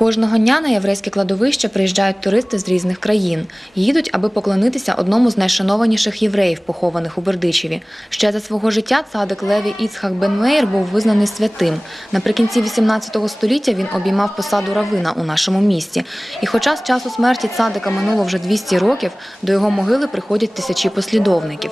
Кожного дня на єврейське кладовище приїжджають туристи з різних країн. Їдуть, аби поклонитися одному з найшанованіших євреїв, похованих у Бердичеві. Ще за свого життя цадик Леві Іцхак Бен Меєр був визнаний святим. Наприкінці 18 століття він обіймав посаду равина у нашому місті. І хоча з часу смерті цадика минуло вже 200 років, до його могили приходять тисячі послідовників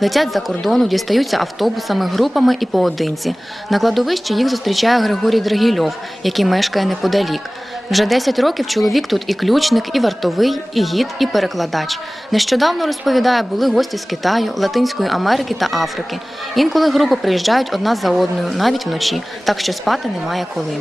Летять за кордону, дістаються автобусами, групами і поодинці. На кладовищі їх зустрічає Григорій Драгільов, який мешкає неподалік. Вже 10 років чоловік тут і ключник, і вартовий, і гід, і перекладач. Нещодавно розповідає, були гості з Китаю, Латинської Америки та Африки. Інколи групи приїжджають одна за одною, навіть вночі, так що спати немає коли.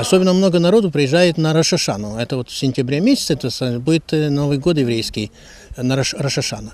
Особенно много народу приезжает на Рошашану. Это вот в сентябре месяце это с- будет э, Новый год еврейский э, на Рош- Рошашана.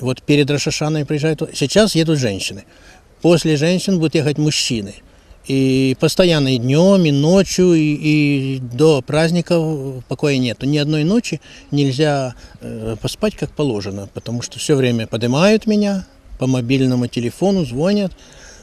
Вот перед Рошашаной приезжают. Сейчас едут женщины. После женщин будут ехать мужчины. И постоянно и днем, и ночью, и, и до праздников покоя нету. Ни одной ночи нельзя э, поспать как положено, потому что все время поднимают меня по мобильному телефону, звонят.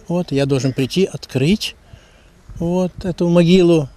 Вот, я должен прийти, открыть вот эту могилу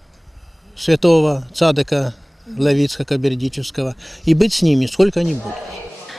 святого цадыка Левицкого Бердичевского и быть с ними, сколько они будут.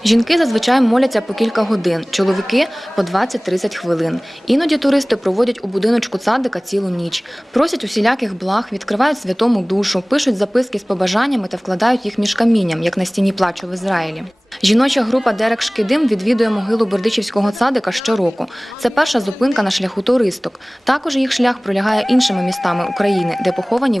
Жінки зазвичай моляться по кілька годин, чоловіки по 20-30 хвилин. Іноді туристи проводять у будиночку цадика цілу ніч, просять усіляких благ, відкривають святому душу, пишуть записки з побажаннями та вкладають їх між камінням, як на стіні плачу в Ізраїлі. Жіноча група Дерек Шкидим відвідує могилу Бердичівського цадика щороку. Це перша зупинка на шляху туристок. Також їх шлях пролягає іншими містами України, де поховані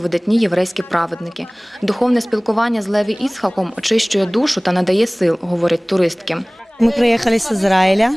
видатні єврейські праведники. Духовне спілкування з Леві Ісхаком очищує душу та надає сил, говорять туристки. Мы приехали с Израиля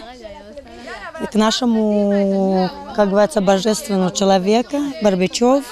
к нашему, как говорится, божественному человеку, Барбичев.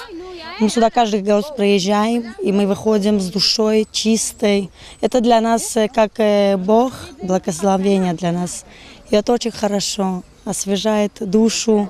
Мы сюда каждый год приезжаем, и мы выходим с душой чистой. Это для нас э, как э, Бог, благословение для нас. И это очень хорошо, освежает душу.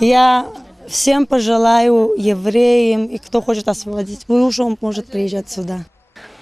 Я всем пожелаю, евреям, и кто хочет освободить душу, он может приезжать сюда.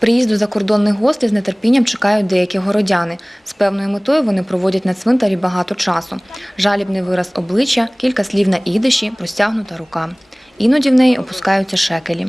Приїзду закордонних гостей з нетерпінням чекають деякі городяни. З певною метою вони проводять на цвинтарі багато часу. Жалібний вираз обличчя, кілька слів на ідиші, простягнута рука. Іноді в неї опускаються шекелі.